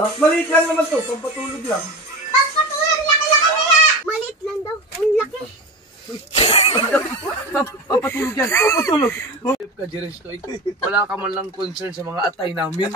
Ah, maliit lang naman to, pampatulog lang. Pagpatulog, laki-laki na yan! Maliit lang daw. Ang laki. Papatulog yan, papatulog. Philip ka, Jerez Toy. Wala ka man lang concern sa mga atay namin.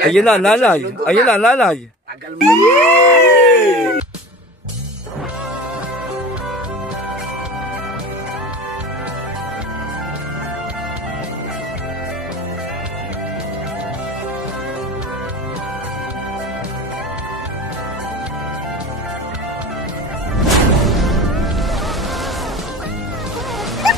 Ayun na, nanay. Ayun na, nanay. Tagal mo.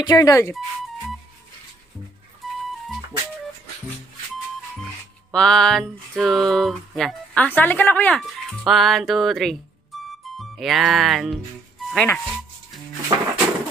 Pa-picture daw. One, two, yan. Ah, sali ka na kuya. One, two, three. Ayan. Okay na.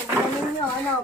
Ano ano?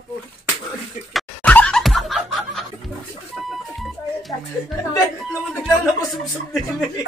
Hindi, lumundag lang ako sumsum din eh.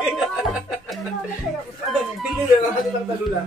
Hindi na, nakakit ang talula.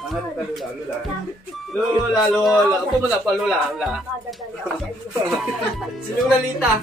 Nakakit ang talula, lula. Lola, lola. Upo mo na pa, lola, lola. Sino yung nalita?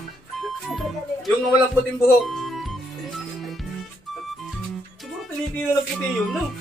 Yung walang puting buhok. Siguro piniti na lang puti yun, no?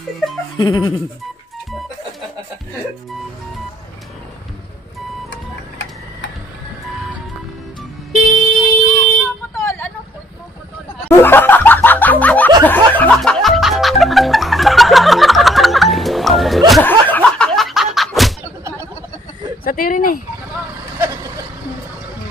Sa tirin eh.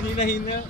Hina-hina.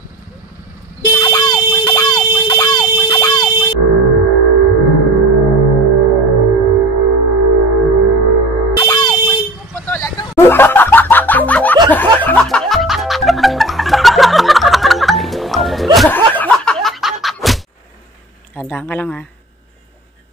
Tandaan ka lang ha.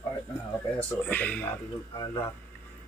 Alright mga kapeso, natalin natin yung anak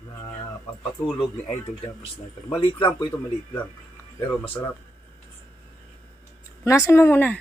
na pampatulog ni Idol Jumper Sniper. Maliit lang po ito, maliit lang. Pero masarap. Punasan mo muna.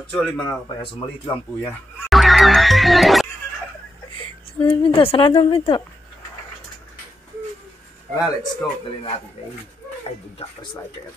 Actually mga kapeso, maliit lang po yan. Sarado ang pinto, sarado ang pinto. Tara, let's go. Dali natin kay Idol Jumper Sniper.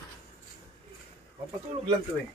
Pampatulog lang to eh.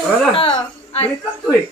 Tara na. Maliit lang to eh.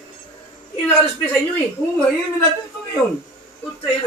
Yung nakaluspi sa inyo eh. Oo nga, yun natin ito ngayon. Puta yun.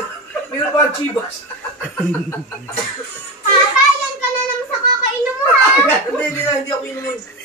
Meron pa ang chibas. Kakayan ka na naman sa kakainom mo ha! Hindi, hindi na. Hindi ako inumin.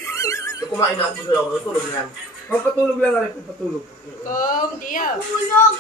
Kung kumain na ako sa ako, tulog na lang. Pampatulog lang rin, pampatulog. Tulog!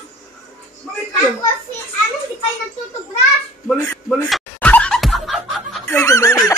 Maliit lang. Tapos si, ano, hindi kayo nagtutubrush? Maliit, maliit. Lang to, maliit.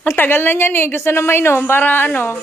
Ang tagal na niyan eh. Gusto na mainom para ano.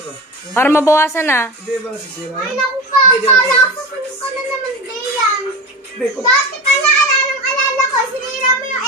Para mabawasan na. Hindi ba nasisira Ay, naku pa, kala ko susunod ka na naman Dayan. Hindi, kung Dati ka na, alam alala ko, sinira mo yung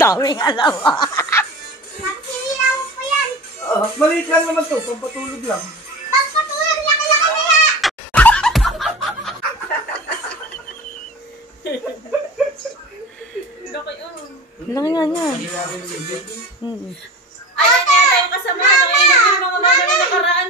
Daming alam ah. Mo pa yan. Ah, maliit lang naman to, pampatulog lang. Pagpatulog, laki-laki na yan! Laki nga niya. Ayaw kaya tayo kasama na kayo yung mga mama na nakaraan doon eh, no?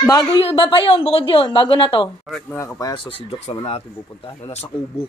Bago yung iba pa yun. Bukod yun. Bago na to. Alright mga kapayaso, si Jox naman natin pupunta na nasa Kubo.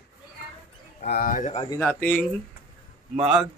Ah, uh, yakagin nating mag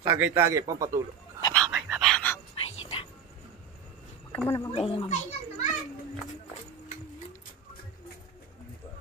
tagay-tagay pampatulog. Baba mo, baba mo. Makikita. Huwag ka muna mag-aingay mami.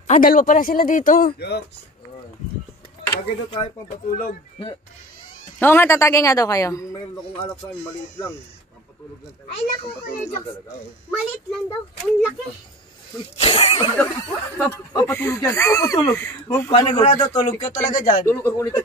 Ah, dalawa pala sila dito. Jox! Tagay na tayo pampatulog. Oo nga, tatagay nga daw kayo. Mayroon akong alak sa akin, maliit lang. Pampatulog lang talaga. Ay, naku, Jox. talaga. oh. Maliit lang daw. Ang laki. Papatulog yan. Papatulog. Panigurado, tulog ka talaga dyan. Tulog ako nito.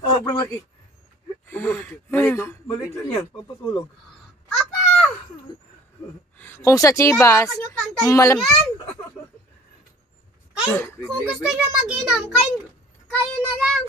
Sobrang laki. Sobrang laki. Balik to. Balik lang yan, papatulog. Kung sa Chivas, malam... Kayo, kung gusto nyo mag-inom, kayo, kayo na lang.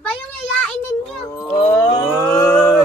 Ba yung iyain ninyo? Oh.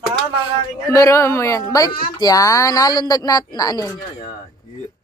Tama ka rin. Baro mo yan. Balik yan. Nalundag na, na anin.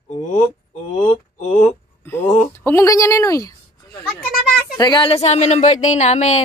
Up, up, up, up. Huwag mong ganyanin, uy. Ba't ka nabasa? Regalo sa amin ng birthday namin.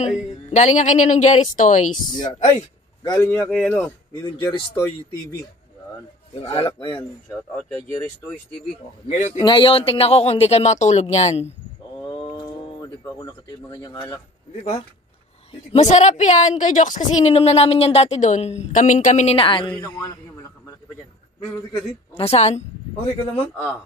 Galing nga kay Ninong Jerry's Toys. Yan. Ay, galing niya kay ano, Ninong Jerry's Toy TV. Yung alak na yan. Shout out kay Jerry's Toys TV. Ngayon, tin- Ngayon, tingnan ko kung di kayo matulog niyan. Oh, di pa ako nakatayo mga ganyang alak. di ba? Masarap yan, Kuya Jokes, kasi ininom na namin yan dati doon. Kamin-kami ni Hindi Naan. ako alak niya, malaki, malaki pa dyan. Meron din ka din? Nasaan? Okay ka naman? Ah,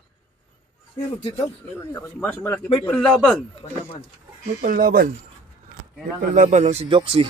Meron din daw. meron din ako. Mas malaki pa May dyan. panlaban. Panlaban. May panlaban. May panlaban lang si Joxy.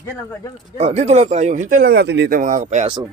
Diyan lang, diyan, diyan. Oh, dito lang tayo. Hintay lang natin dito mga kapayaso.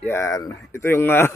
Yan. Ito yung ah,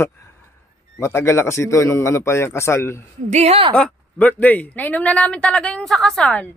matagal na kasi ito nung ano pa yung kasal. Di ha! Ah, birthday. Nainom na namin talaga yung sa kasal.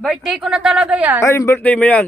Birthday ko na talaga yan. Ay, yung birthday mo yan.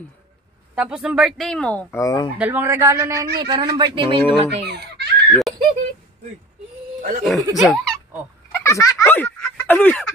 Tapos ng birthday mo. Oo. Dalawang regalo na yan eh. Pero nung birthday mo yung Oo. dumating. Isa. Oh. Isa. Ay! Ano yan?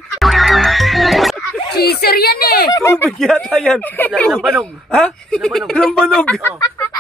Cheeser yan eh! Tubig yata yan. La- Lambanog. Ha? Lambanog. Lambanog. Oh.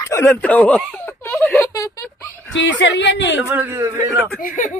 Tanan tawa. Cheeser yan eh! Lambanog yun.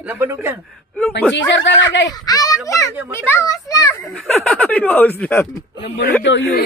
Lambanog yan. Pan-cheeser talaga eh. Lambanog yan. May bawas lang. Ay, maus lang. Lambunog daw yun.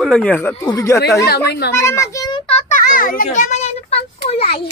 Walang yaka. Tubig May yata yan. Para maging totoo, lagyan mo yan ng pangkulay.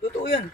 Totoo yan.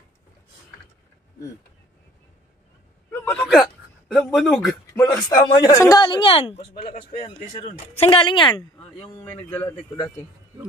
Lambanog ka. Lambanog. Malakas tama niya. Saan galing yan? Mas malakas pa yan. Kesa dun. Saan galing yan? Ah, yung may nagdala dito dati.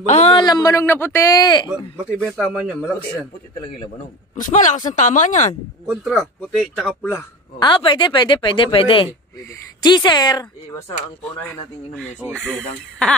Ah, lambanog na puti. Ba- Matibay ang tama niya. Malakas Puti, yan. puti talaga yung lambanog. Mas malakas ang tama niyan. Kontra. Puti. Tsaka pula. Ah, pwede, pwede, pwede, pwede. Pwede. Cheeser! Eh, basta ang paunahin natin inom niya si Dang.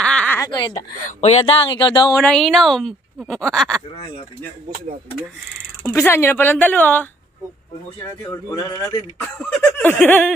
Kuya Dang. Kuya Dang, ikaw daw unang inom. Tirahin natin yan. Ubusin natin yan. Umpisan nyo na palang dalawa. Umusin natin. un- Una na natin.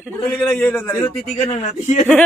Magaling ka ng yelo na Pero rin. titigan lang natin yan.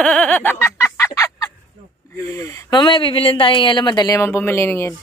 Mamaya bibilin tayo ng yelo, madali naman bumili ng yan.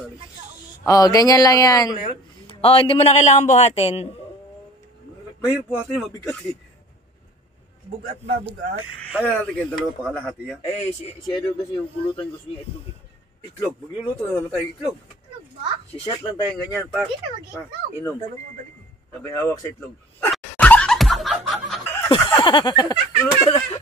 Oh, ganyan lang yan. Oh, hindi mo na kailangan buhatin. Mahirap po natin mabigat eh. Bugat ba, bugat? Kaya natin kayong dalawa pa kalahati yan. Eh, si, si Idol kasi yung pulutan gusto niya itlog. eh. Itlog. Magluluto na naman tayo itlog. Si shot lang tayo ganyan. Pa, Hindi na mag-itlog. inom. Sabi hawak sa itlog.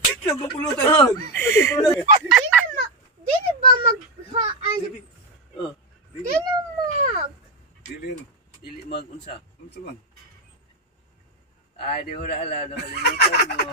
Itlog. Mapulutan. Itlog. Di na ma... Di na ba mag... Ha, ano? Oh, Di na mag... Dilin. dili mag-unsa. Ano sa man? Ay, di mo na alam. Nakalimutan mo.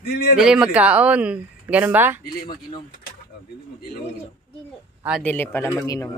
Dili. Dili magkaon. Ganun ba? Dili mag-inom. Ah, Dili. Dili mag-inom. Dili. Ah, dili pala mag-inom.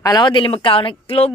Alam ko, dili magkaon ng klog.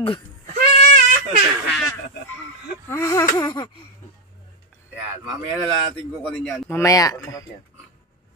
Yan. Mamaya na lang natin kukunin yan. Mamaya.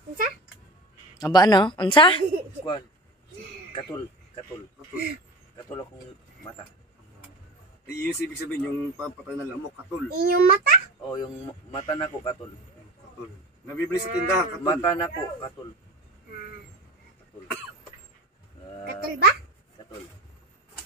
Unsa? Aba, no? Unsa? Kuan. Katul. Katul. Katul. Katul akong mata. Yung ibig sabihin yung papatay ng lamok. Katul. Inyong mata? Oh, yung ma- mata na ko katul. Katul. Nabibili sa tindahan. Katul. Mata na ko katul. Katul. Ah, Katul ba?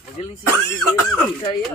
Magaling si Bibigay ng Bisaya.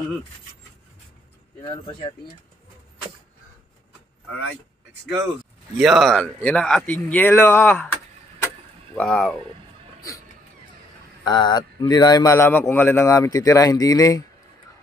Tinalo pa si ate niya. Alright, let's go. Yan, yan ang ating yelo. Wow. At hindi namin malaman kung alin ang aming titirahin din eh.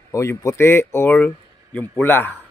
O yung puti or yung pula.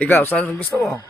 Ikaw, saan ang gusto mo?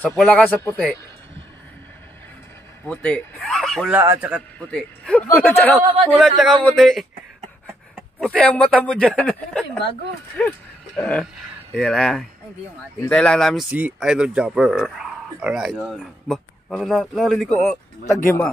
Sa pula ka, sa puti. Puti. Pula at saka puti. Pula pula tsaka puti. Puti ang mata mo dyan. Yung bago. Yan ah. Ay, hindi yung ate. Hintay lang namin si Idol Jumper. Alright. Ba, parang na, narinig ko oh, taghim ah.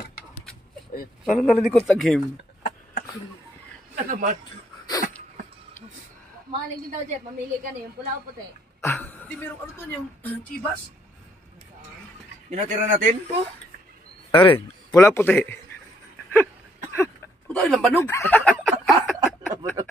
Parang narinig ko taghim. Mahalig din daw, Jeff. Mamili ka na yung pula o puti. Di meron ano to yung chibas? Binatira natin? Oh. Arin, pula puti. to, lambanog.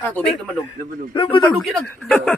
ah, tubig lambanog. Lambanog. Lambanog yun. ang-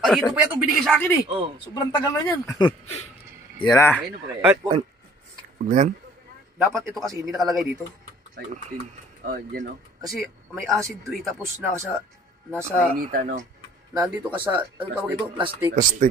Ay, ito pa itong binigay sa akin eh. Oh. Sobrang tagal na yan. Yan na. Ayun pa kaya. Yan. Dapat ito kasi hindi nakalagay dito. Ay, upin. Oh, dyan oh. Kasi may acid to eh. Tapos nasa, nasa, Nainita, no? nandito ka sa, ano tawag ito? Plastic. Plastic.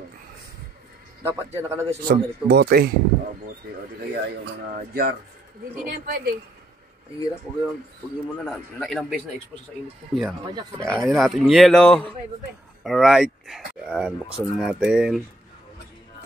Dapat dyan nakalagay sa Sa mga ganito. bote. Oh, bote. O, di kaya yung mga jar. Hindi na yan pwede. Hirap. Huwag yung, huwag yung muna na, na ilang beses na expose sa init ko. Yan. Yan natin yellow. Alright. Yan, buksan natin.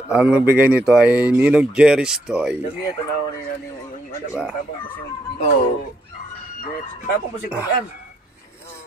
Ang nagbigay nito ay Ninong Jerry's Toy. Sabi ito na ako nila yung, ano, Diba? tabang po siya. Oo. Tapos po si Kuan.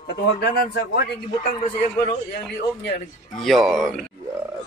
Katuhagdanan sa Kuan, yung gibutang na siya Kuan, oh, yung liog niya. Yon. Yan.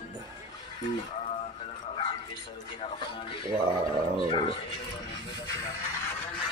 Wow.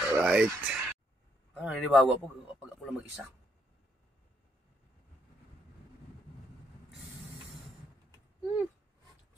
Alright. Ah, nanibago ako pag ako lang mag-isa.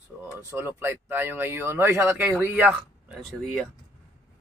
So, solo flight tayo ngayon. Hoy, shoutout kay Ria. Ayan si Ria.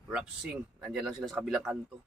Rapsing. Nandiyan lang sila sa kabilang kanto.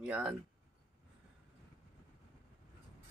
Yan.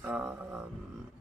Um,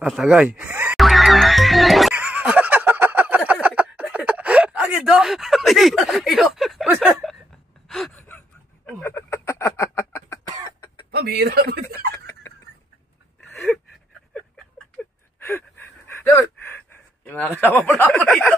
Tagay. Agad do! Ayo! Pambira mo. Dapat, yung mga kasama pala ako dito.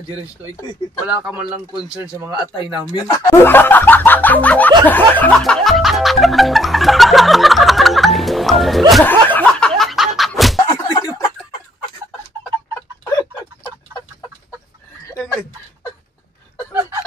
Ka, Jerez Toy. Wala ka man lang concern sa mga atay namin.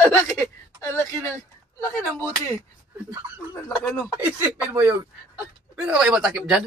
Ang laki, ang laki ng, laki ng buti. Laki no. Isipin mo yung, pero may matakip dyan.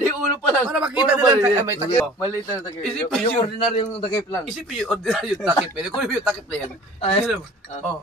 Lang. Para makita nila na may takip. Maliit na takip. Isipin yung yung- ordinary yung takip lang. Isipin yung ordinary yung takip. Eh. Kung yung takip na yan. Ay, alam mo. Oh.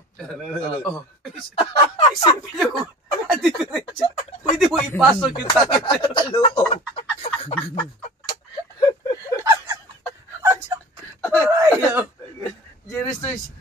Oh. Isipin ang diferensya. Pwede mo ipasok yung takip na sa loob. Ayaw. Jerry Stoys,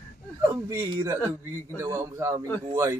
ang bihira ang ginawa mo sa aming buhay.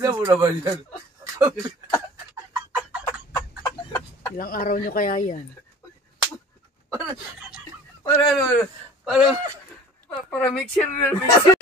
Alam mo naman yan. Ilang araw nyo kaya yan? para, para ano, para, para, para mixer, mixer.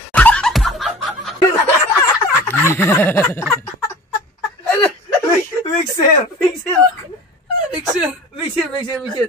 Mixer, mixer. Mixer, mixer, mixer, mixer.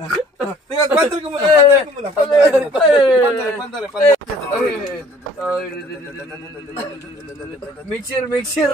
Teka, pandar ko muna. Pandar ko muna. Pandar, pandar, pandar. Mixer, mixer.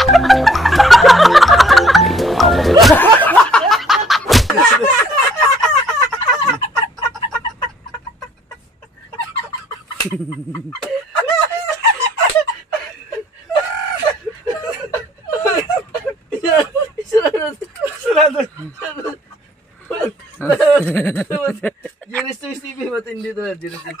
Jerry Stoys TV, matindi to na, Jerry Stoys.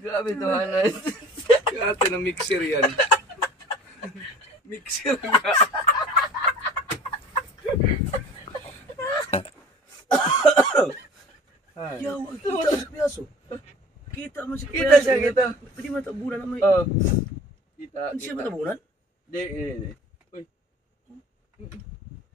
Grabe to, Hanas. Ate ng mixer yan. mixer nga. Yaw, kita mo si Piaso. Kita mo si Kita siya, kita. Pwede mo tabunan naman. Oh. Kita, Hindi siya matabunan? Hindi, hindi, hindi.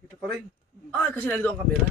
Ito pa rin. Nandito ang kamera.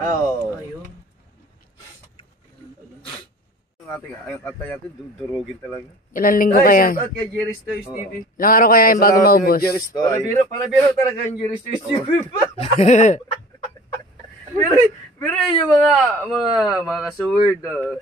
Oh. Ayun. Ang ating, ang atay natin, durugin talaga. Ilang linggo Ay, kaya? shout out kay Jerry Stoys TV. Ilang araw kaya yung bago Salamat maubos? ng Jerry's Para Toy. biro, para biro talaga yung Jerry Stoys TV pa. pero, pero yun yung mga, mga, mga kasuword, ah.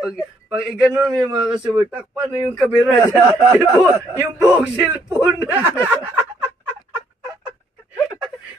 Pag, pag iganon mo yung mga kasuword, takpan na yung kamera niya. yung, bu- yung buong cellphone.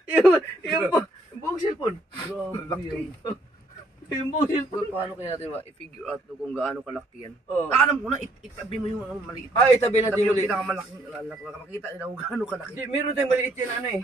yung, yung, bu- buong cellphone. Grabe yun. Yung buong cellphone. Pa- Paano kaya natin ma-figure out no kung gaano kalaki yan? Oh. Ah, alam mo na, it- itabi mo yung ano, maliit. Ay, tabi Itabi natin yung ulit. pinakamalaking, makakita nila kung gaano kalaki. Di, meron tayong maliit yan, ano eh.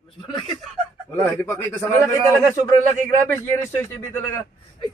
Mas malaki. Wala, hindi pa kita sa Malaki camera. talaga, sobrang laki. Grabe, Jerry Stoys TV talaga.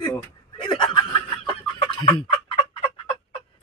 Oh.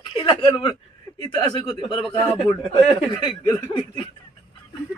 Kailangan mo, itaas ang konti para makahabol.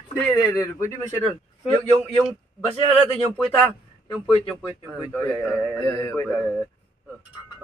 Hindi, hindi, hindi. Pwede mo siya doon. Yung, yung, yung, basahan natin yung puwit ha. Yung puwit, yung puwit, yung Ah, puwit. yung Oh, yeah, Ay, yeah, ay, yung puwit. Oh.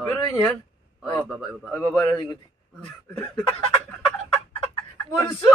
Pero yun yan. Ay, Oh. baba, baba. Ay, baba natin kunti. Bulso!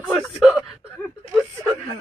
Bulso!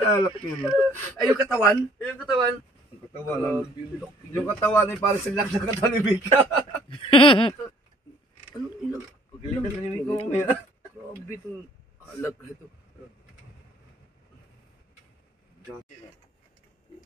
Alak yun. Ay, yung katawan. Yung katawan. Ang katawan. ang- Yung katawan ay parang silak na katawan ni Mika. Ano, ilang, Pagaling ka sa nimi ko mamaya. grabe itong ito.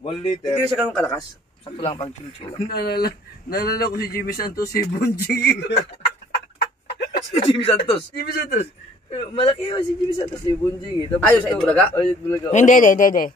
One Hindi liter. na siya ganun kalakas. Sakto lang pang chill-chill lang. Naalala, naalala ko si Jimmy Santos, si Bunjing. si Jimmy Santos. Jimmy Santos. Eh, Malaki yun si Jimmy Santos, si Bunjing. eh. Tapos Ayos, ay ito- Bulaga? Ayos, Bulaga. Hindi, hindi, hindi, hindi.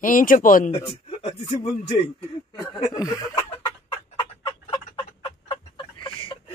Yan yung chupon. At si Bunjay.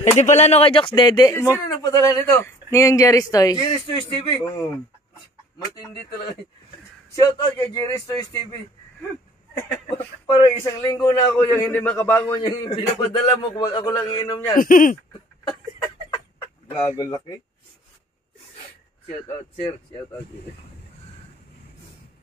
Pwede pala no kay Jokes, dede Eh, mo. Sino nagpadala nito? Ni yung Jerry's Toys. Jerry's Toys TV. Oo. Matindi talaga. Shout out kay Jerry's Toys TV. Parang isang linggo na ako yung hindi makabangon yung pinapadala mo kung ako lang iinom niyan. Gago laki. Shout out, sir. Shout out.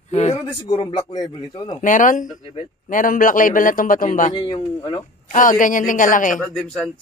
Meron din siguro black label ito, no? Meron? Black Label? Meron black label na tumba-tumba. Ganyan yung ano? Oo, ganyan din kalaki. Dim Sans.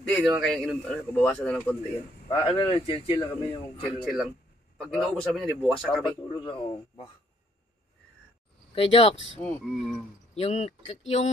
Hindi, hindi naman kayang inom. Ano, bawasan na ng konti yan. Ah, ano lang, chill-chill lang kami yung Chill-chill lang. Pag naubos sabi niya, di bukas na kami. Papatulog lang oh. Kay Jokes, Mm. yung, yung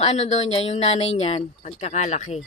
ano daw niya, yung nanay niyan, pagkakalaki.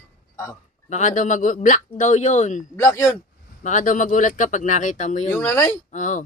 Baka daw mag black daw yun. Black yun. Baka daw magulat ka pag nakita mo yun. Yung nanay? Oo.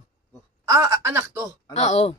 Ah, anak to. Oo.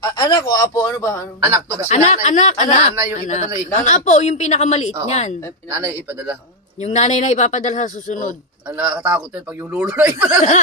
Ah, anak ko, apo, ano ba? Ano? Anak to kasi Anak, nanay. anak, Ah, anak. nanay yung anak. ipadala. Ang apo, yung pinakamaliit Oo. niyan. Eh, Nanay ipadala. Yung nanay na ipapadala sa susunod. Ang nakakatakot din pag yung lulo na ipadala.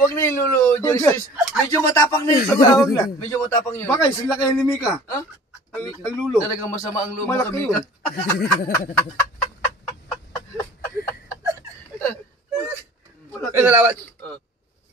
Huwag na yung lulo, Jesus. Medyo matapang na yun. Huwag na. Medyo matapang yun. Baka yung laki ni Mika. Ha? Ang, ang lulo. Talagang masama ang loob mo Malaki kami. yun. Eh, salamat.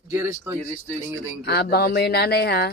Jerry's Toys. Jerry's Toys. Thank you, thank you. Abangan mo yung nanay ha.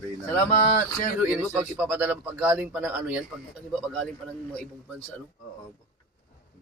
Salamat, sir. Biruin mo pag ipapadala pag galing pa ng ano yan, pag ano ba, pag galing pa ng mga ibang bansa, ano? Oo.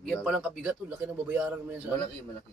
Yan pa lang kabigat, oh, laki ng babayaran mo yan sa Malaki, malaki.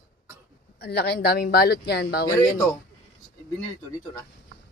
Ang laki, ang daming balot yan. Bawal Pero yan. ito, binili ito dito na.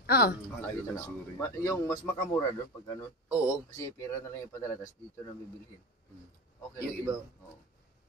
Oo. Ay, dito na. suri. Ma- yung mas makamura doon pag ganun. Oo, Kasi pera na lang yung padala, tapos dito na bibilhin. Okay. yung iba. Oo.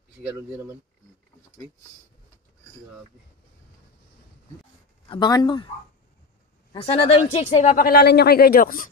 Kasi ganun din naman. Grabe. Abangan mo. Nasaan na daw yung chicks na ipapakilala nyo kay Kuya Jokes?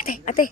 Ate, ate.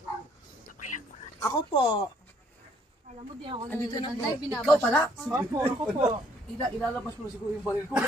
Ikaw pala? Opo, ako po. Ila, ilalabas mo na siguro yung baril ko.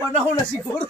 Panahon na siguro.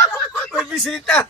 May bisita!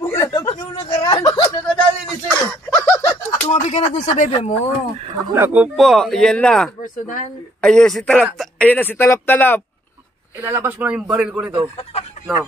Yung nakaraan, nakadali ni sa'yo. Tumabi ka na dun sa bebe mo. Naku po, yan na. Ayan si Talap, ayan na si Talap Talap. Ilalabas ko na yung baril ko nito. No.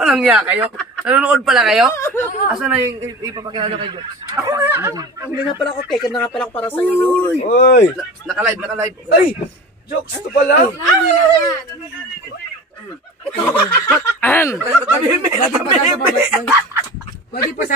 Anong niya kayo? Nanonood pala kayo? Asa na yung ipapakilala kay Jokes? Hindi nga pala ako taken na nga pala ako para sa'yo. Oy! Naka-live, naka-live. Ay! Jokes to pala! Pwede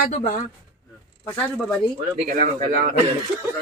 pasado ba? Pasado ba, Bali? Hindi, kailangan, kailangan.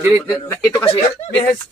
Delete, ito kasi, yes.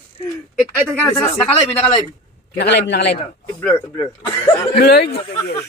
It, ito, kailangan, naka-live, naka-live. Nakalive, nakalive. I-blur, i-blur. Blurred?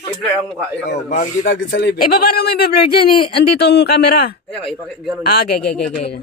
I-blur ang mukha. Oh, makikita agad sa live. Eh, paano mo i-blur dyan eh? Anditong camera. Kaya nga, ipakit, gano'n. Ah, gay, gay, gay, gay.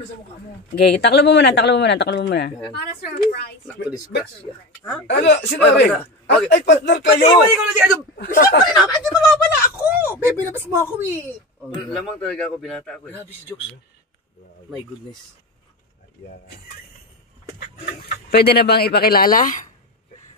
Gay, taklo mo muna, taklo mo muna, taklo mo muna. Para surprise. To discuss. Ano, sinabi? Ay, ay, partner kayo! ko na si Adam. Bebe, labas mo ako eh. Lamang talaga ako, binata ako eh. Grabe si Jokes. My goodness. Pwede na bang ipakilala?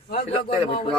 Wag.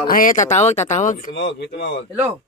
Ay, tatawag, tatawag. May tumawag, may tumawag. Hello?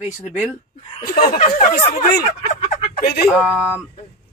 Face reveal? Face reveal! Pwede? Um,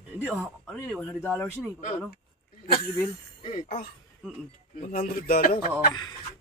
hindi, oh, ano yun, eh, $100 yun eh. Kung ano? Face reveal? Ah, $100 dollars. Oo.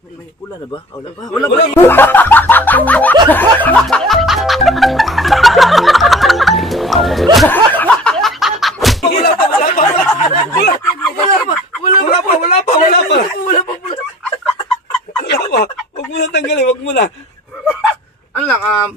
May, may pula na ba? Wala ba? Wala ba? Wala pa, wala pa, wala pa. Wala pa, wala pa, wala pa, wala pa. Wala pa, wala pa. Wala pa. Huwag mo na tanggalin, huwag mo na. Ano lang, um,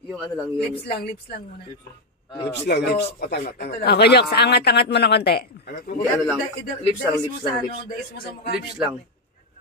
yung ano lang yun. Lips lang, lips lang muna. Lips lang. Lips lang, lips. Patangat, angat. Okay, Jokes, angat-angat mo na konti. Angat mo konti. Ano lang, lips lang, lips lang, lips. Lips lang.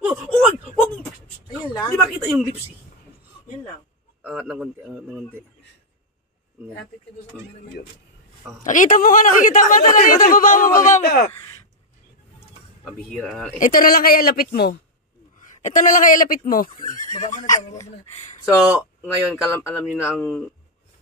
Oh, oh, wag, wag. Ayun lang. Hindi makita yung lips eh. Yan lang. Angat ng konti, angat ng konti. Yan. Lapit ka doon sa cameraman. Nakita mo ka, nakikita mo, ito, nakita mo, baba mo, baba mo. Pabihira na. Eh. Ito na lang kaya lapit mo. Ito na lang kaya lapit mo. Baba mo na daw, baba mo na. So, ngayon, kalam, alam niyo na ang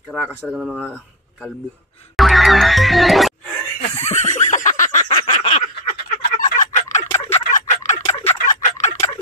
karakas talaga ng mga kalbo.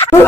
Ito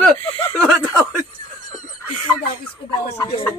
na, tumatawad.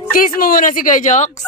Kiss mo muna si Kuya Joks.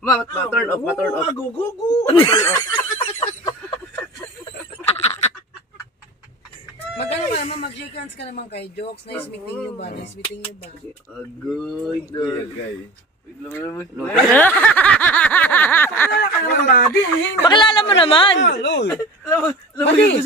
Ma, ma, turn off, ma, turn off. Mag-ano ka naman, mag-shake hands ka naman kay Jokes. Nice meeting you ba? Nice meeting you ba? Agoy, Okay. Pakilala mo naman. Bali,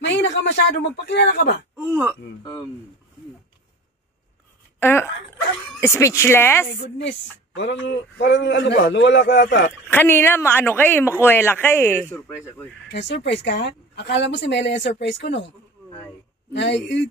mahina ka masyado. Magpakilala ka ba? Oo nga. Um, Uh, My speechless? goodness. Parang, parang ano ba, nawala ka ata. Kanina, maano ka eh, makuwela ka eh. surprise ako eh. Na-surprise ka? Akala mo si Mela yung surprise ko, no? Hi.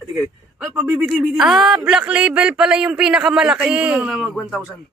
Hindi ka. Ay, pabibitin-bitin. Ah, black label pala yung Malaki. pinakamalaki. ko lang na mag 1,000.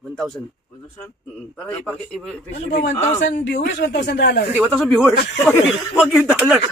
1,000. 1,000? Mm para ipaki... ano ba, 1,000 viewers, 1,000 dollars? Hindi, 1,000 viewers. Huwag yung dollars.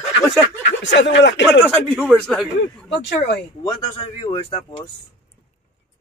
Masyado malaki. 1,000 viewers lang. Wag sure, oy. 1,000 viewers tapos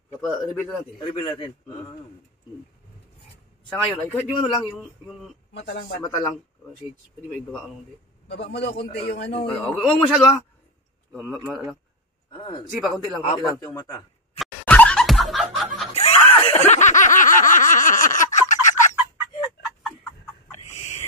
Kapag reveal na natin. reveal natin. Sa ngayon, ay kahit yung ano lang, yung, yung Mata lang sa ba? mata lang. uh, Shades. Pwede ba ibaba ano hindi? Baba mo daw konti yung ano. Uh, yung- Huwag huwag masyado ha. Oh, ma, ma, lang. Ah, Sige pa, konti lang, konti lang. apat yung mata.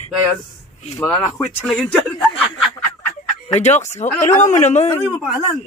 Ngayon, mga ngawit siya ngayon dyan. Kuya Joks, ho- tulungan mo naman. Ano yung pangalan?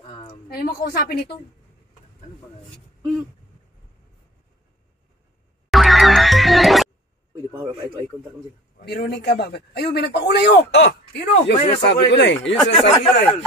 Um, Ano mo kausapin ito? ano pa nga? Pwede power of eye to eye contact mo sila. Birunig ka ba? Ayun, may nagpakulay, oh! Oh! Yun, oh! Yung sinasabi ko na eh. Yung sinasabi ko na eh.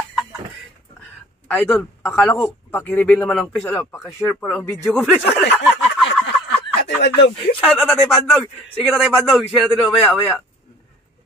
Idol, akala ko, paki-reveal naman ng face, ano, paki-share pa ng video ko, please. Ate Mandog. Shout out Tatay Pandog. Sige Tatay Pandog, share natin mamaya, mamaya.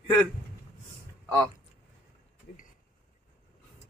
Yun. Oh.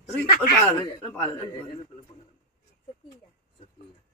Ano yung ano pangalan? Ano pangalan? Ano pangalan?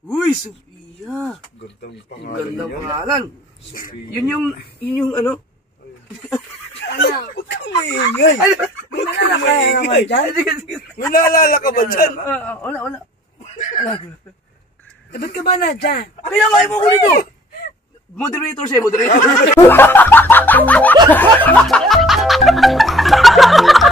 Uy, Sophia. Gandang Ang pangalan ganda niya. pangalan. Sophia. Yun yung, yun yung ano. Maingay. May nalalakaya naman dyan. May naalala ka ba dyan? Ah, wala, wala. Eh, ba't ka ba na dyan? Kaya nga, mo ko nito. Moderator siya, moderator.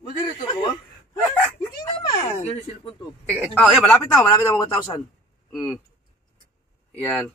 Moderator ko ba? Hindi naman. Ganun cellphone to. Oh, yeah, malapit na, malapit na 1,000. Mm. Yan.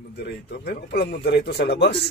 Moderator. Meron ka palang moderator sa labas.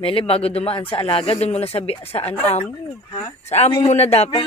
Meli, bago dumaan sa alaga, doon muna sa, bi- sa ano, amo. Sa amo muna dapat.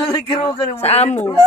Sa amo.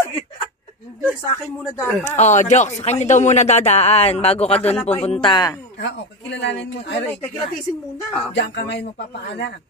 Hindi, sa akin muna dapat. Oh, Joks, sa kanya daw muna dadaan bago ka doon pupunta. Ha, okay, kilalanin mo. Ay, kakilatisin muna. Diyan ka ngayon magpapaala.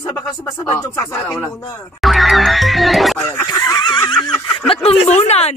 Sabak ka sabasabad yung sasarating muna. Ba't bumbunan?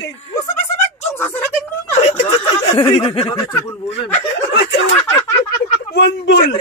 Bakit sa bunbunan? One ball.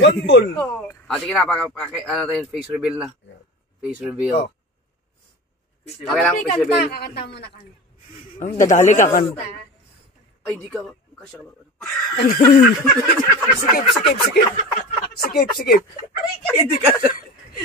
One ball. Ah, sige na, paka, paka, ano tayo, face reveal na. Face reveal. Oh. Okay lang, face reveal. kakanta mo na kami. Oh, dadali ka kan. Ay, di ka, kasya ka ba? Sikip, sikip, sikip. Sikip, sikip. Hindi ka.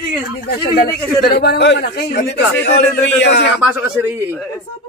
Siya dala? Dalawa naman malaki. Ganito si Olin Kasi nakapasok ka si Ria eh.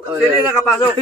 Sino yung nakapasok?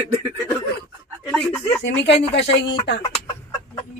Si Mika hindi ka siya ingita.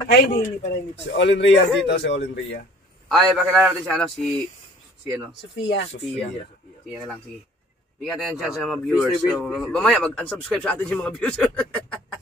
Ay, hindi, hindi pala, hindi Si pala. Olin Ria dito, si Olin Ria. Ay, pakilala natin si ano, si, si ano, Sofia. Sofia. Sige na lang, sige. Bigyan natin ng chance sa mga viewers. So, mamaya, mag-unsubscribe sa atin yung mga viewers.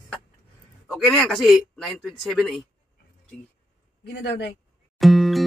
okay na yan, kasi 9.27 na eh. Sige. Gina daw, Day.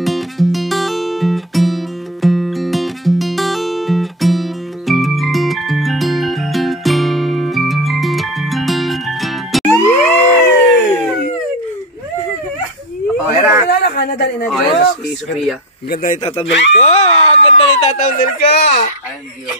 Nadali na Oh, ayan, jokes. si Sophia. Ang ganda ni tatamnil ko! Ang ganda ni tatamnil ka! Ayan, Diyos.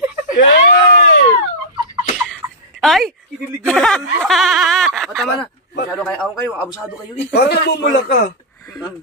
Ay! Oh, tama na. Masyado kayo, ako kayo, abusado kayo eh. Parang namumula ka.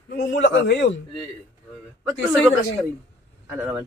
Namumula ka ngayon. Ba't yung nag-gas ka rin? Ano naman?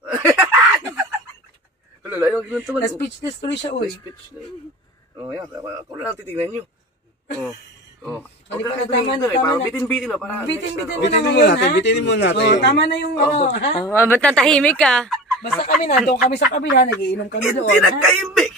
Wala lang, yung ganito man. Na-speechless tuloy siya, uy. Speech na yun. Oh, yan. Ako, ako na lang titignan nyo. Oh. Oh. Huwag tama na, na. tama Parang na. bitin-bitin na. Para Bitin-bitin mo na Bitinin mo ngayon, natin, ha? bitinin mo natin. Oh, tama na yung ano, ha? Oh, ba't natahimik ka? Basta kami na, doon kami sa kabila, nagiinom kami doon, Hindi ha? nagkaimbik.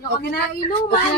Okay na inuman.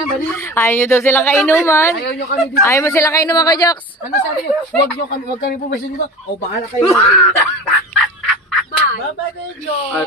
Ayaw nyo daw silang kainuman. Ayaw nyo kami dito. Ayaw mo silang kainuman ka, Jokes. Ano sabi nyo? Huwag nyo kami, huwag kami pumasyon dito. O, bahala kayo. Bye. Bye-bye kayo,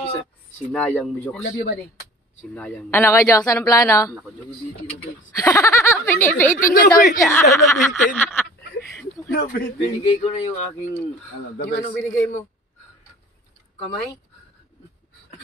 bisa- Sinayang mo, I love you, buddy. Sinayang. Ano ka, Jokes? Anong plano? Nako, Jokes. Pinipitin nyo daw siya. Binigay ko na yung aking... Yung anong binigay mo? Kamay?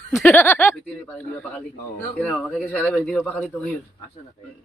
Bitin para hindi mapakali. Kaya naman, makikisa alam, hindi mapakali ito ngayon. Asa na kayo?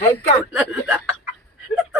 Hype ka.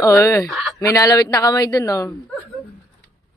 Oy, may nalawit na kamay dun, oh.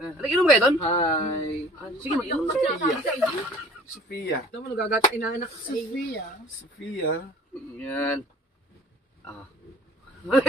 Halika, inom kayo doon? Hi! Sige, mag-inom na. Sophia. Ito mo, nagagat inaanak sa Sophia. Sophia. Yan. Ah.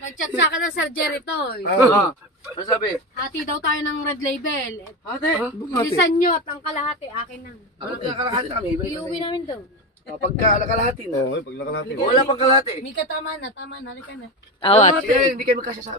Nag-chat sa akin ng Sir Jerry to. eh. Ah. Ano sabi? Hati daw tayo ng red label. Ate. Bilisan nyo at ang kalahati akin na. Ano kalahati kami? Iuwi namin to. Ah, Pagka kalahati na. Oo, pag nakalati. Wala pang kalahati. Mika, tama na, tama na, halika na. Awat. Sige, hindi kayo magkasya sa...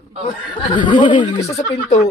Hindi sa pinto.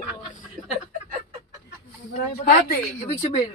Hati, ibig sabihin.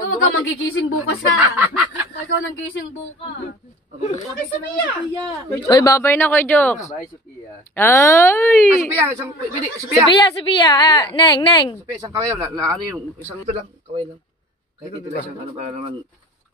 Ikaw huwag kang magigising bukas ha. Ikaw nang gising bukas. Uy, babay na kay Jokes. Bye, Sophia. Ah, Ay! Sophia, isang... Sophia. Sophia, Sophia. Ah, neng, neng. Sophia, isang kaway lang. Na, ano yung... Isang ito lang. Kaway lang. Kahit ito lang. Ano para naman...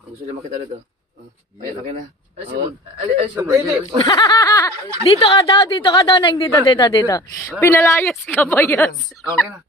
Ang gusto niya makita dito. Ah, Ayun, okay na. Alis mo. Alis alis mo. Alis mo. Dito ka daw, dito ka daw, neng. Dito, dito, dito. Pinalayas ka pa, yes. Okay na.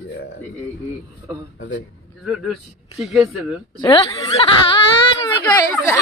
Yeah. Eh, eh, eh. Oh. Ate. Doon, doon. Sige, sir. May kwesa.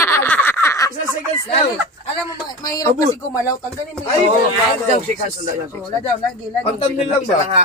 Lagi, alam mo, ma- mahirap kasi kumalaw. Tanggalin mo Ay, yun. Ay. Down, shake Oh, hands. ladaw, lagi, lagi. Ang thumbnail lang Isa ba?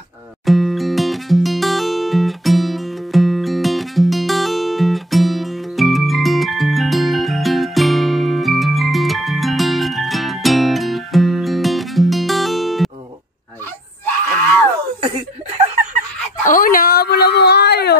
Oh, nakabula mo kayo.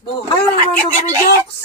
Buhay naman ba kami jokes?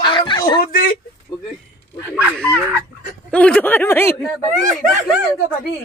Parang uhudi. Huwag kayo. Tumuto ka naman. Na, badi, ba't ganyan ka, badi?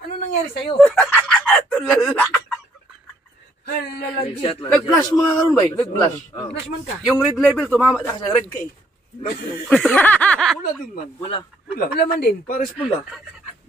Ano nangyari sa'yo? Tulala. Halalagi. Lang. Nag-flash mga karon ba? Nag-flash. Flash man ka. Yung red level, tumama na kasi red ka eh. Pula din man. Wala. Wala man din. Pares pula.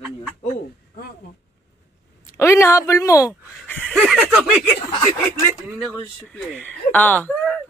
Ano yun? Oo. Oo. Uy, nahabol mo. Tumigil si Philip. Tinignan ko si Sophia eh. Ah.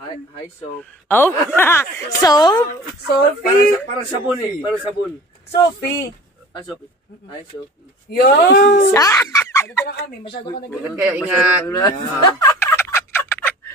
Hi, hi, Soph. Oh? Soap? Sophie! Parang sabon eh. Parang sabon. Sophie! Ah, Sophie. Hi, Sophie. Yun! Dito na kami, masyado ka nag Ingat kayo, ingat.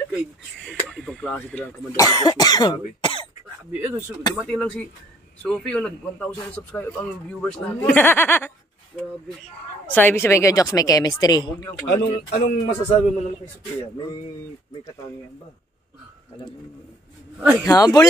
Kay, ibang klase talaga ang kamandang. Grabe. Grabe, eh, dumating lang si Sophie, oh, nag 1,000 subscribe ang viewers natin. Grabe. So, ibig sabihin kay Jokes may chemistry. Ako. Anong anong masasabi mo naman kay Sophia? May may katangian ba? Alam mo. Ay, habol.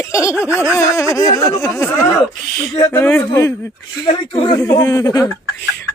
Sa'yo! May tinatanong ako. Sinalikuran mo ako.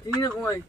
Tinignan ko nga eh.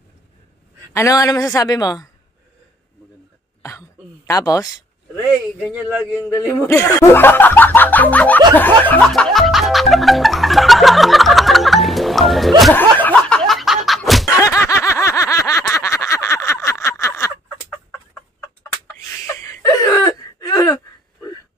ano, ano masasabi mo? Ah, Tapos? Ray, ganyan lagi ang dali mo.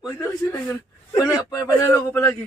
Magdala sila yan. Pana, pa- panalo ko palagi.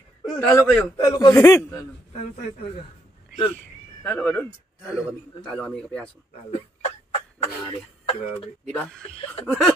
Talo kayo. Talo kami. Talo. Talo tayo talaga. Talo. Talo ka doon? Talo kami. Talo kami kapiyaso. Talo. Grabe. Grabe. Di ba?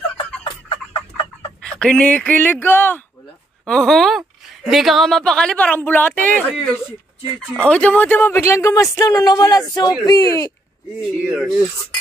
Kinikilig ka. Wala. Oo. Hindi ka nga mapakali, parang bulate. Cheers. Cheers. Cheers. Oh, tamo, tamo, biglang gumaslang nung nawala si Sophie. Cheers.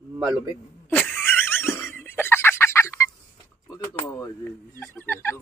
Malupit. ko tumawa dyan. Isis ko peso.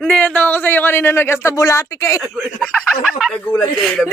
Hindi sa'yo kanina nag-astabulati ka eh. Nagulat siya yun.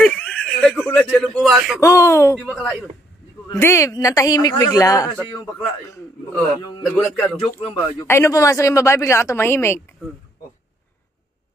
Nagulat siya nung pumasok. Oo. Hindi makalain. Hindi natahimik Akala bigla. Kasi yung bakla, yung, Oo, yung nagulat ka, no? Joke lang ba? Joke. Ay, nung pumasok yung babae, bigla ka tumahimik.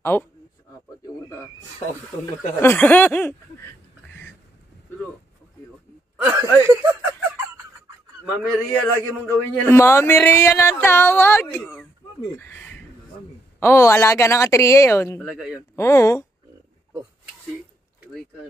Oh. Apat yung mata. Pero, okay, okay. Ay! Mami Ria, lagi mong gawin yan. Mami na ang tawag. Oo, oh, alaga ng atriya yun. Talaga yun. Oo. Si Rika.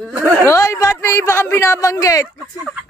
Hoy, ba't may iba kang binabanggit?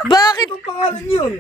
Bakit? Ang pangalan yun.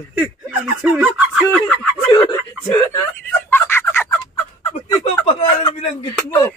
Ba't iba ang pangalan binanggit mo?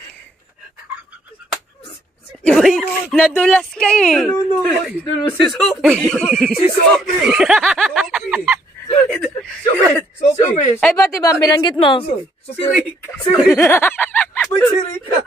Iba yun, nadulas ka eh. Nuno, si Sophie. si Sophie. Sophie. Sophie. Sophie. Ay, ba't iba ang binanggit mo? Si Rika. Si Rika. Ba't si Rika?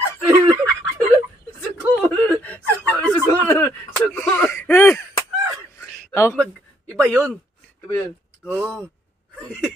Oh. Mag, iba yun. Diba yan? Oo.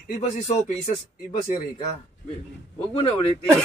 Iba si Sophie, isa, iba si Rika. Huwag mo na ulitin.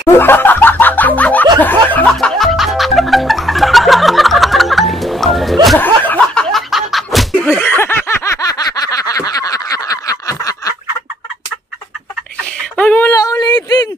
Huwag mo lang ulitin.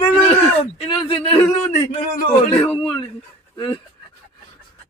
Nanonood. Inulit, nanonood eh. Nanonood. Uli, huwag mo ulitin.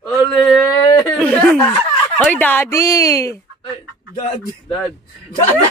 Ulit! Hoy, daddy. Dad. Dad.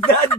Dad.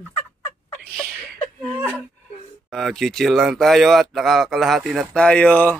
Uh, chill lang tayo at nakakalahati na tayo.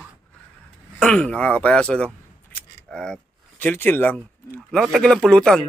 Nakakapayaso, no? At chill-chill lang. Nakatagal ang pulutan.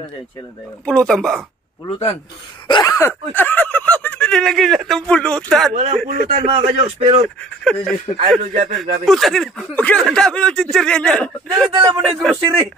Pulutan ba? Pulutan. Nilagay natin pulutan. Walang pulutan mga kajoks, pero... ano, Japper, grabe. Puta nila, magkakadami ng chichirya niyan. Dala-dala mo na yung grocery.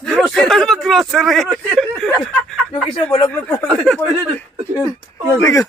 Grocery. Ano ba grocery? Yung isa, malaglag pa lang. Talaga.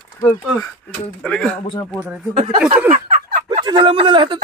Talaga. Abusan ng pulutan ito. Ba't sinala mo na lahat? ng-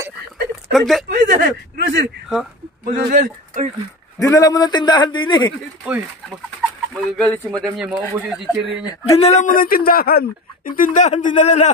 Nagde, May dala. Grocery. Ha? Magagal. Ay, dinala mo ng tindahan din eh. uy. ma- Magagalit si madam niya. Maubos yung chichiri niya. Dinala mo ng tindahan. Yung tindahan, dinala na.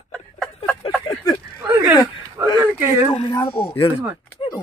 Magagalit. Magagalit kayo. Ito, Hinahanap ko. Yan. Ito, ito.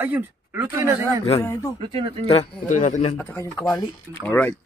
Ayun. Lutuin natin yan. Yan. Lutuin natin Tara, yan. ituloy natin yan. At saka yung kawali. Alright.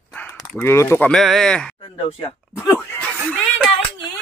Magluluto kami eh. Tan daw siya. Hindi, nahingi.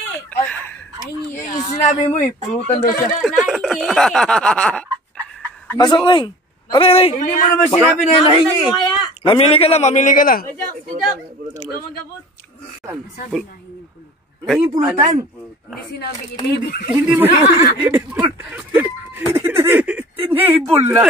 Nahingi Eh, yung sinabi mo eh. Pulutan daw siya. Nahingi. Asok na eh. Aray, aray. Hindi mo naman sinabi na yan nahingi eh. Mamili ka na, mamili ka na. Jok, si Jok. Ikaw magabot. Sabi nahingi po. Nahingin pulutan. Hindi sinabi ito. Hindi mo tinibol. Tinibol na.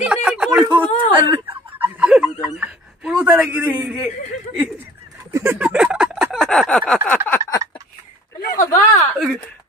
Tinibol mo. Pulutan. Pulutan ang hinihingi. Ano ka ba?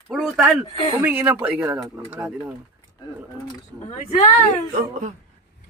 Pulutan. Humingi ng pulutan. Ikaw lang. Lang. Ano, anong gusto mo? Ano dyan? Oh,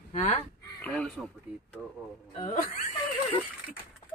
Ha? Anong gusto mo? Putito o...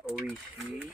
Oishi.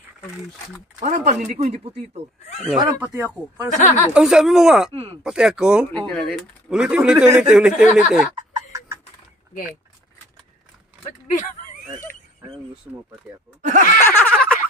Parang pag hindi ko hindi putito. Parang pati ako. Parang sabi mo. Ang sabi mo nga, pati ako. Ulitin natin. Ulitin, ulitin, ulitin, ulitin, ulitin. Okay. Ba't Anong gusto mo pati ako?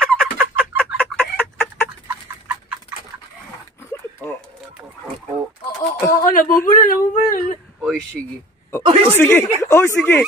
Oh, oh, oh, Oo, oo, oo, nabubula, nabubula. oh, Oishigi. Oy, sige. Oy, sige.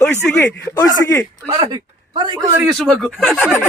Oy, sige. Oy, sige. Parang, parang ikaw lang yung sumagot. To eh.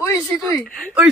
Oy, sige. Oy,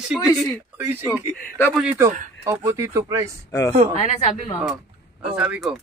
sige. Tapos ito. Oh, potato fries. Ah. Ano sabi mo? Oh. Ang sabi ko.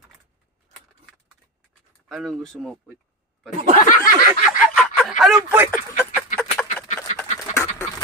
Anong gusto mo put? Pati. Anong point?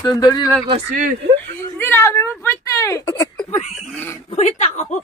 Sandali lang kasi. Namin mo puwit eh. Puwit ako.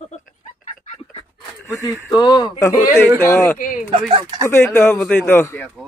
Potato. Potato. Okay. Sabi ko. Potato, anong gusto potato. mo? Pati ako.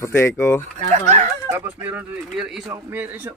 Potato. Tapos, Tapos meron, meron isang, meron isang,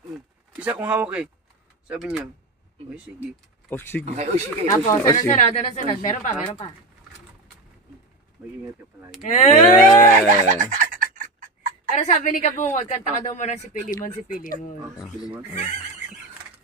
isa kong hawak eh. Sabi niya, Uy, sige. Oh, sige. Ay, uy, sige. tapos, uy, ano sige. sunod, ano sunod? Meron pa, meron pa. Mag-ingat ka palagi. Yeah. Pero sabi ni Kabungod, kanta ka daw mo ng si Pilimon, si Pilimon. Oh, sige naman.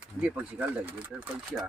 Hindi, pag si Kaldag, pero pag siya,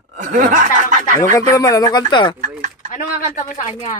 Anong kanta naman? Anong kanta? iba yun. Ano nga kanta mo sa kanya?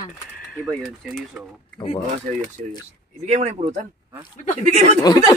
Iba yun, seryoso ako. Aba. Oo, serious, serious. Ibigay mo na yung pulutan. Ha? Ibigay mo na yung pulutan.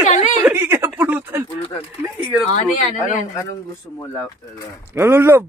Galing! Ibigay ka ng pulutan. Pulutan. Ibigay ka ng Oh, ano pulutan. yan? Ano yan? Anong, anong gusto mo, love? Uh, love? Anong love?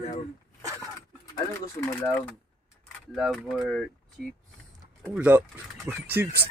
love? Anong gusto mo, love? Love or chips? Oh, love. Chips.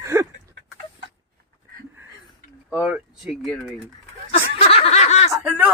Or chicken ring? Ano?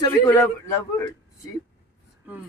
Sabi ko, love, love or chip?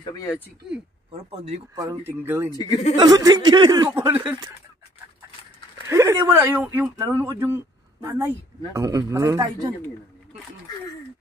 Sabi niya, chiki. Parang pang ko parang tinggalin. Chiki. Ano tinggalin mo pa rin? Hindi na yung, yung nanonood yung nanay. Na? Oo, Patay tayo dyan.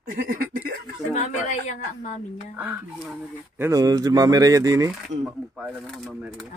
Si Mami Raya nga ang mami niya. Ah, ano si Mami Rhea din eh. Ma- Magpaalam ako, Mama Maria.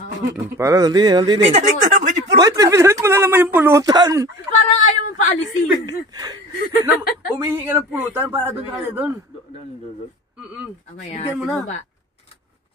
Para, nandini, nandini. Pinalik na naman yung Bakit pinalit mo na naman yung pulutan? Parang ayaw mong paalisin. pulutan. Umihi ka ng pulutan para doon ka doon. Do- Doon, doon, doon. Mm-mm. Ang kaya, Bigyan mo na. ba?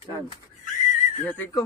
Saan? Ihatid ko.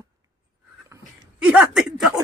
Ihatid daw.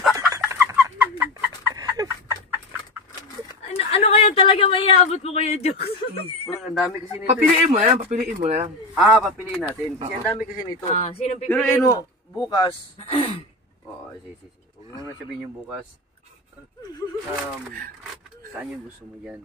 Ano, ano kaya talaga may iabot mo kuya Jokes? Parang ang dami kasi nito. Papiliin mo na lang, papiliin mo na lang. Ah, papiliin natin. Kasi ang dami kasi nito. Ah, sinong Pero pipiliin ano, mo? bukas. Oo, oh, sige, sige. sige. Huwag mo na sabihin yung bukas. Um, saan yung gusto mo dyan?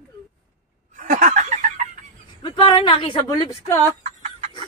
Ba't parang nakisabolips ka?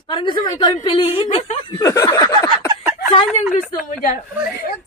Parang gusto mo ikaw yung piliin eh. Saan yung gusto mo dyan?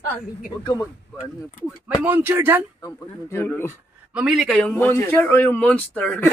Sabi ko. Huwag ka mag... Ano, May monster dyan. um, ano, ano, Mamili ka yung monster o yung monster.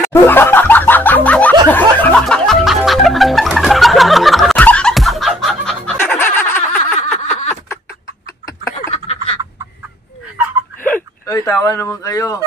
Ay, tawa naman kayo.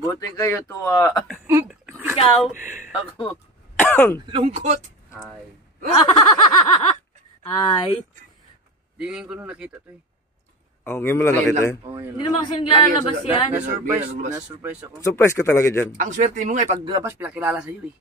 Buti kayo tuwa. Ikaw. Ako. Lungkot. Hi. Ay. Tingin ko nung nakita to eh. Oh, ngayon mo lang nakita eh. Oh, Hindi naman kasi naglalabas yan. Na-surprise, na-surprise ako. Surprise ka talaga dyan. Ang swerte mo nga, eh, paglabas, pinakilala sa'yo eh.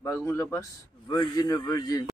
Bagong labas. Virgin na virgin.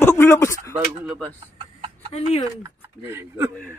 Bagong labas. Bagong labas. Ano yun? Hindi, yun.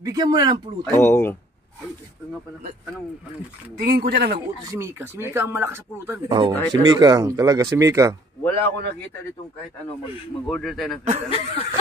Bigyan mo na ng pulutan. Oo. Ay, ito nga pala. Anong, anong gusto mo? Tingin ko dyan na nag-utos si Mika. Si Mika ang malakas sa pulutan. Oo, Kahit si ano. Mika. Talaga, si Mika. Wala ako nakita ditong kahit ano. Mag, mag-order tayo ng kahit ano.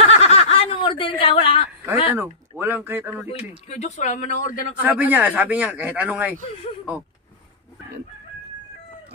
Anong order ka? Wala ka. Kahit ano. Walang kahit ano dito eh. kuya Jokes, wala man ang order ng kahit Sabi ano. niya, sabi niya, kahit ano nga eh. Oh,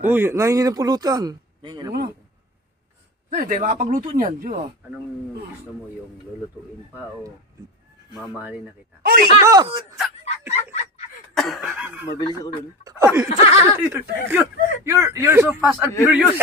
Uy, nahingi ng pulutan. yan nga Ano? na Hindi tayo makapagluto niyan. Di ba? Anong gusto mo yung lulutuin pa o mamahalin na kita? Uy! Mabilis ako dun. you're, you're, you're so fast and furious.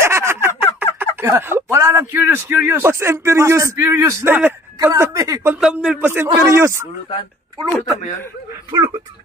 Wala lang curious, curious. Fast and Fast Furious. and furious na. Grabe. Pang thumbnail, Fast and Furious. Pulutan. Pulutan. ba yun? Pulutan.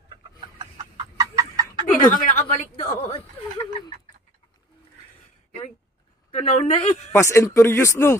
Hindi na kami nakabalik doon. Tunaw na eh. Fast and Furious, no?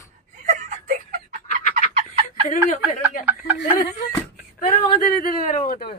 Pero nga, pero nga. Pero, pero mga dali-dali, pero mga dali.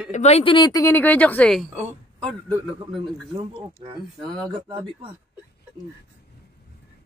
Iba yung tinitingin ni Kuya Jokes eh. Oh, oh, nag- nag- nag- nagganun po. Nangangagat labi pa.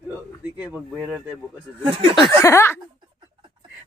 Hindi kayo magbayaran tayo bukas sa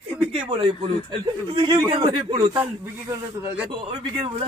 Ibigay mo na yung pulutan. Ibigay mo na yung pulutan. Bigyan ko na ito kagad. Oo, ibigay mo na.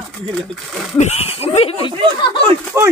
Uy! Uy!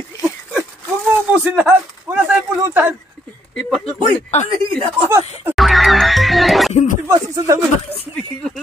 Huwag mo ubusin lahat! Wala tayong pulutan! Ipasok ko. Uy, ano yung ginagawa? Ipasok sa dami. Hindi, hindi.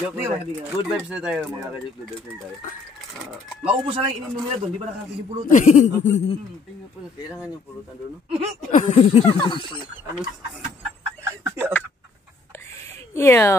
Joke lang. Good vibes na tayo mga ka-joke leaders na tayo. Maubos na lang yung ininom nila doon. Di ba nakarating yung pulutan? Hmm, tingnan pala. Kailangan yung pulutan doon, no? ano? Yo.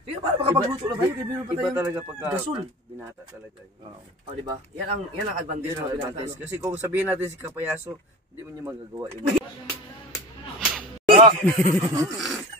Sige, para makapagluto na tayo. Kaya meron pa Iba tayong... talaga pagka gasol. binata talaga. yun. Oh, di ba? Yan ang, yan ang advantage ng advantage. Kasi kung sabihin natin si Kapayaso, hindi mo niya magagawa yun.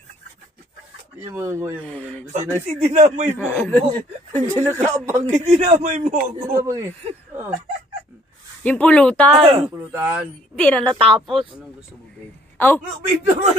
Hindi yung mga ganun. Kasi na... Kasi dinamay mo ako. Nandiyan nakaabang. Dinamay mo ako. Nakaabang eh. Oh, Yung pulutan. pulutan. Hindi na natapos. Anong gusto mo, babe? Oh, No, babe naman.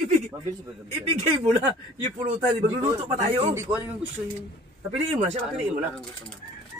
Gabi? ibigay mo na yung pulutan. Magluluto pa tayo. Hindi ko alam yung gusto niya. Napiliin mo na siya. Napiliin mo na. Mo?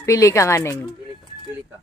pili ka nga, Neng. Pili ka. Pili ka.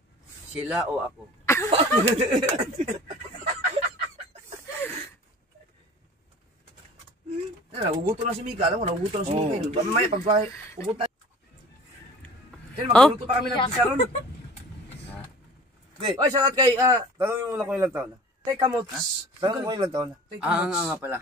Sila o ako? Yan, naguguto na si Mika. Alam mo, naguguto na si Mika. Oh. Mamaya, pag pupunta. Yan, magluluto pa kami ng chicharon. Hindi. Oy, shoutout kay, ah, Tanongin mo muna kung ilang taon na. Teka Mods. Tanongin mo ilang taon na. Teka Ah, Mods. nga nga pala.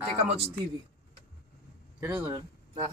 Teka Mods TV. Sino ko nun? Na,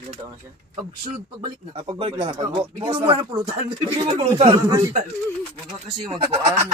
Ilan taon na siya? pag sunod, pagbalik na. Ah, pagbalik na lang. Pag Bigyan mo na. muna ng pulutan. Bigyan mo pulutan. Huwag ka kasi magkuan.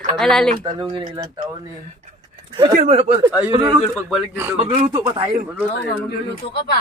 Sabi Alali. mo, Tanungin na ilang taon eh. Bigyan mo na po. Ayun na yun, pagbalik doon. Magluluto pa tayo. Magluluto Oo, tayo. magluluto ka pa.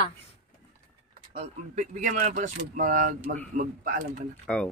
Mag- bi- Bigyan mo na po, tapos mag, mag, mag, magpaalam ka na. Oh.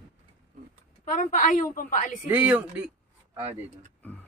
Parang pa ayaw pang paalisin. Di yung, di. Ah, dito.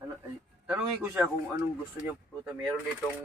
Ano, ay, tanungin ko siya kung anong gusto niya puta. Meron ditong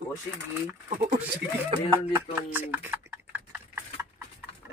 o sige. O sige. Meron ditong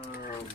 um,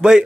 Bay,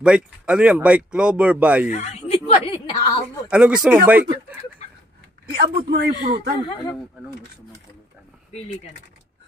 bike, ano yan? Bike clover bay. Hindi pa rin inaabot. Ano gusto mo? Bike? Iabot mo na yung pulutan. anong, anong gusto mong pulutan? Pili ka na.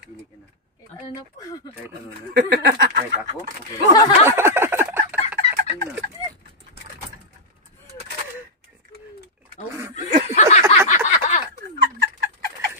Pili ka na. Ano na po? Kahit ano na. Kahit ako? Okay. Ano?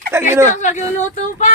Tangino. Ito, magluluto pa.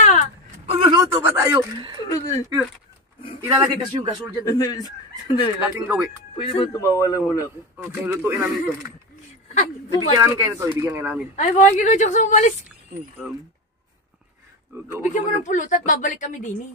Magluluto pa tayo. Ilalagay kasi yung gasol dyan. Sandali lang. Ating gawi. Pwede ba tumawa lang muna ako? Okay, lutuin namin to. Ibigyan namin kayo nito, ibigyan kayo namin. Ay, bakit ko jokes umalis? Um, Bigyan mo ng pulot at babalik kami din eh.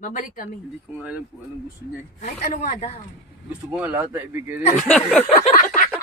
Babalik kami. Hindi ko nga alam kung anong gusto niya eh. Kahit ano nga daw. Gusto ko nga lahat na ibigay niya.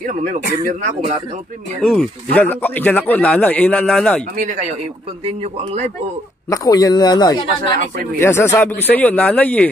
Mo, may mag-premiere na ako, malapit na mag-premiere. Uh, yan ako, yan ako, nanay. Eh, na- nanay. Mamili kayo, i-continue ko ang live o Naku, yan nanay. Yan ang ang sasabi ko sa iyo, nanay eh.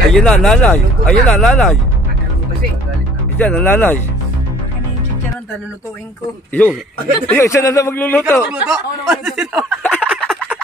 Ayun na, nanay. Ayun na, nanay. Yan, ang nanay. Ano yung chicharon, talulutuin ko. Yun. Yun, siya na na magluluto. luto.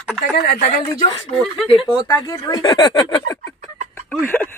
Ang tagal, ang tagal ni jokes mo. Di po tagid, uy.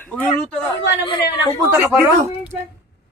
Magluluto ka! Pupunta ka pa raw.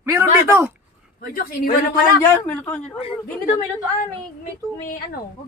Meron dito. Hoy, jokes, iniwan ng lutuan wala. dyan! May lutuan dyan! Dini daw, may lutoan. May, may, may ano. Oh,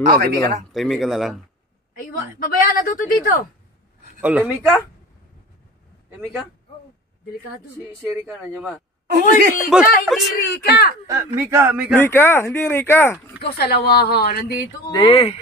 Ah, yan, kaibigan yun na na. lang. Kaibigan na lang. Ay, babayaan na dito dito. Ala. Eh, Mika? Eh, Mika? Delikado. Si, si Rika na niya ma. Uy, Rika, hindi Rika. Ah, Mika, Mika! Rika, hindi Rika. Ikaw sa lawahan. Nandito. oh. Di!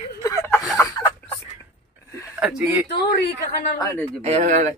ah, sige. Dito, Rika ka na Ah, rin. nandiyan ba?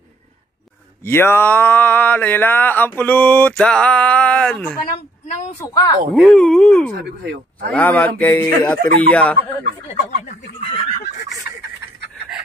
Yan, na ang pulutan. Ito ka ng, ng suka. Oh, Woo! sabi ko sa'yo. Salamat kay Atria.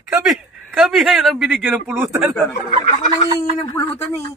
Kami, kami ngayon ang binigyan ng pulutan. Ako nangihingi ng pulutan eh.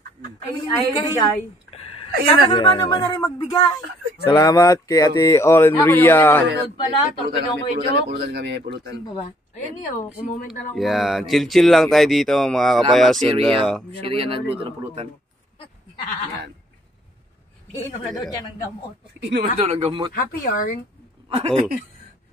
Ay, ay, bigay. Ayan na. Ba naman na rin magbigay? Salamat kay Ate Olen Ria. Nanonood pala. Pulutan kami, ko may yung pulutan, pulutan kami, may pulutan. Ano ba? Ayan niyo, kumoment na lang ako. Yan, chill-chill lang tayo dito mga Salamat, kapayasan. Syria. na- Syria nagluto ng pulutan. Yan. Iinom na daw siya ng gamot. Inom na daw ng gamot. Happy yarn. Oh.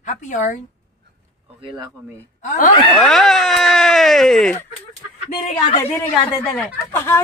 Happy yarn. Okay lang ako, May. Hey! Dinigate, dinigate, dali.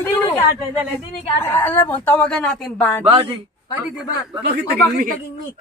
Dinigate, dali, dinigate. Ah, alam mo, tawagan natin Buddy. Buddy. Buddy, di ba? Bakit O, naging bakit meat? naging meat?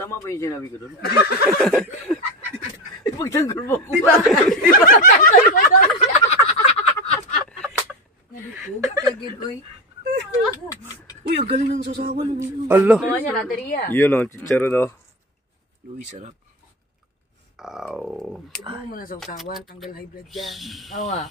Tama ba yung sinabi ko doon? Pagtanggol mo ako. Kagid, uy. Uy, ang galing ng sasawan. Ala. Mga niya, lateria. Yun o, chicharo no. Uy, sarap. Aw. Tubo mo na sa usawan, tanggal high blood dyan. Oo nga.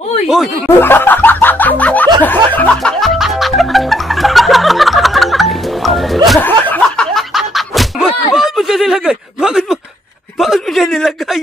Uy! Uy! Ba- bakit mo siya nilagay? Bakit mo? Bakit mo siya nilagay?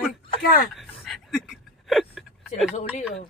Ay, ka. Sino sa uli, oh.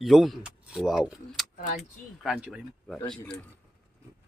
Yun. Wow. Crunchy. Crunchy ba yun? Sila.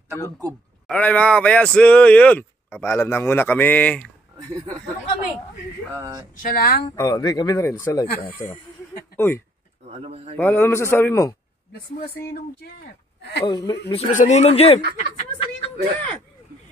Tagubkob. Alright mga kapayaso, yun. Papaalam na muna kami. Ano kami? Ah, Siya lang. Oh, di kami na rin sa live. Ah, tara. Uy, ano masasabi? paano ano masasabi mo? Bless mo sa ninong Jeff. Oh, miss mo sa Ninong Jeff.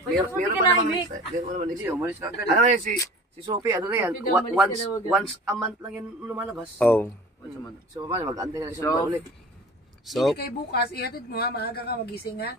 Meron, meron pa naman. Meron pa naman. hindi, umalis ka agad. Ano yan, si si Sophie, ano na yan? Once, once a month lang yan lumalabas. Oh. Once a month. So, paano? Mag-antay na isang So, ulit. So, Hindi kay bukas, ihatid mo ha, maaga ka magising ha.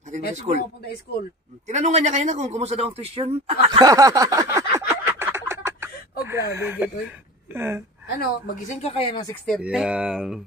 Atin sa school. mo papunta school. Tinanungan niya kayo na kung kumusta daw ang tuition. Oh, grabe, git, uy. Ano, magising ka kaya ng 6.30? Yan.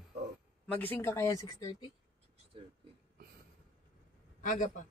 Magising ka kaya ng 6.30? Aga pa.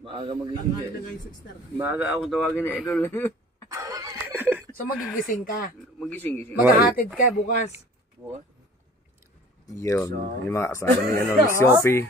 Maaga magising siya. Maaga ako tawagin ni Idol. So magigising ka. magising gising. Maghahatid ka bukas. Bukas. Yun. Yung mga kasama ni, ano, ni Sophie.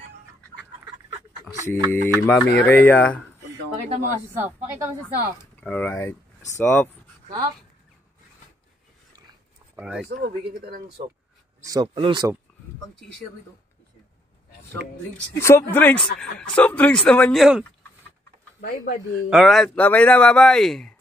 Si Mami Rhea. Pakita mo nga si Sof. Pakita mo si Sof. Alright. Sop. Sof. Alright. Gusto mo, bigyan kita ng soap. Sop. Anong sop? Pang cheeser nito. Soft drinks. Soft drinks. Soft drinks naman yun. Bye, buddy. Alright. Bye-bye na. Bye-bye.